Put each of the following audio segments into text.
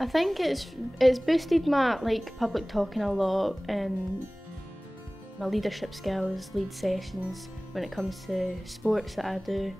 I think it's it's boosted my like public talking a lot and my leadership skills, lead sessions when it comes to sports that I do.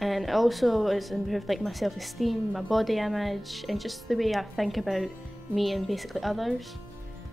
And it also it's improved like my self-esteem, my body image and just the way I think about me and basically others.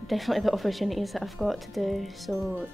Definitely the opportunities that I've got to do. So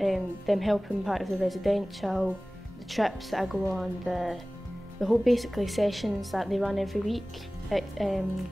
um, them helping part of the residential, the trips that I go on, the the whole basically sessions that they run every week. It, um,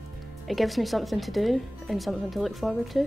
it gives me something to do and something to look forward to.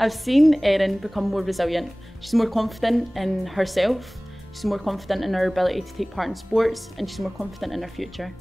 I've seen Erynn become more resilient. She's more confident in herself, she's more confident in her ability to take part in sports, and she's more confident in her future.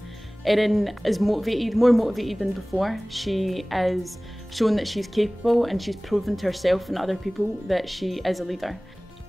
Erynn is motivated, more motivated than before. She has shown that she's capable and she's proven to herself and other people that she is a leader.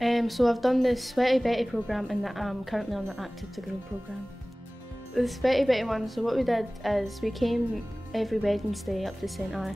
Um, so I've done the Sweaty Betty programme and I'm currently on the Active to Grow programme. The Sweaty Betty one, so what we did is we came every Wednesday up to St Centre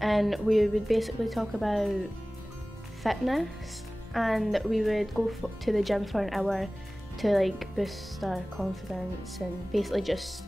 and we would basically talk about fitness and we would go to the gym for an hour to like boost our confidence and basically just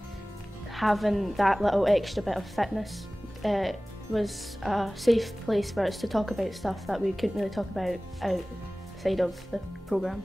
having that little extra bit of fitness uh, was a safe place for us to talk about stuff that we couldn't really talk about outside of the programme.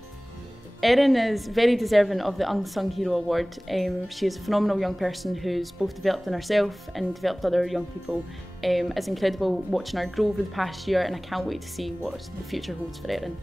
Erynn is very deserving of the Unsung Hero Award. Um, she is a phenomenal young person who's both developed in herself and developed other young people. Um, it's incredible watching her grow over the past year and I can't wait to see what the future holds for Erynn.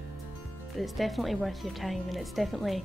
It's definitely worth your time and it's definitely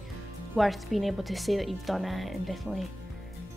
worth being able to say that you've done it and definitely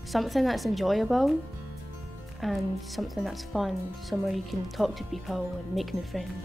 something that's enjoyable and something that's fun, somewhere you can talk to people and make new friends.